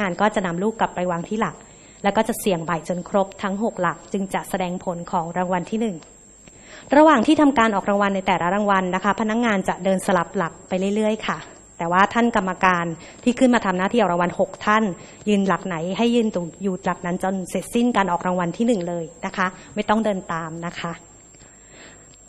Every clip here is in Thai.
งานก็จะนำลูกกลับไปวางที่หลัก แล้วก็จะเสี่ยงใบจนครบทั้ง 6 หลัก จึงจะแสดงผลของรางวัลที่ 1 ระหว่างที่ทำการออกรางวัลในแต่ละรางวัลนะคะ พนักงานจะเดินสลับหลักไปเรื่อยๆ ค่ะ แต่ว่าท่านกรรมการที่ขึ้นมาทำหน้าที่ออกรางวัล 6 ท่าน ยืนหลักไหนให้ยืนตรงอยู่หลักนั้นจนเสร็จสิ้นการออกรางวัลที่หนึ่งเลยนะคะ ไม่ต้องเดินตามนะคะ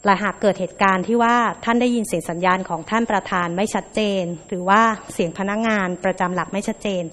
และหากเกิดเหตุการณ์ที่ว่าท่านได้ยินเสียงสัญญาณของท่านประธานไม่ชัดเจน หรือว่าเสียงพนักงานประจำหลักไม่ชัดเจน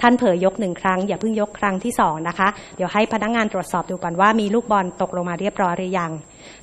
ท่านเผยยกหนึ่งครั้ง อย่าเพิ่งยกครั้งที่สองนะคะ เดี๋ยวให้พนักงานตรวจสอบดูก่อนว่ามีลูกบอลตกลงมาเรียบร้อยหรือยัง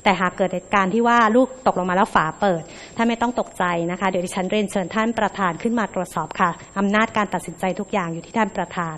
แต่หากเกิดเหตุการณ์ที่ว่าลูกตกลงมาแล้วฝาเปิดท่านไม่ต้องตกใจนะคะเดี๋ยวดิฉันเรียนเชิญท่านประธานขึ้นมาตรวจสอบค่ะอำนาจการตัดสินใจทุกอย่างอยู่ที่ท่านประธาน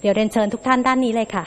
เดี๋ยวเรียนเชิญทุกท่านด้านนี้เลยค่ะ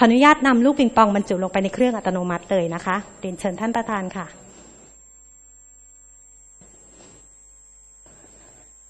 ขออนุญาตนำลูกปิงปองบรรจุลงไปในเครื่องอัตโนมัติเลยนะคะเรียนเชิญท่านประธานค่ะ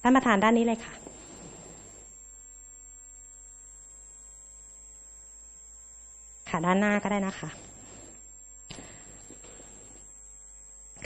ท่านประธานด้านนี้เลยค่ะ ค่ะด้านหน้าก็ได้นะคะ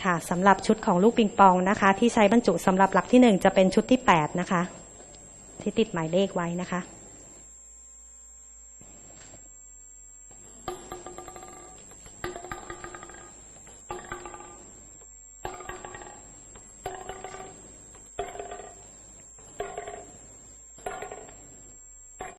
ค่ะสำหรับชุดของลูกปิงปองนะคะ ที่ใช้บรรจุสำหรับหลักที่หนึ่งจะเป็นชุดที่แปดนะคะ ที่ติดหมายเลขไว้นะคะ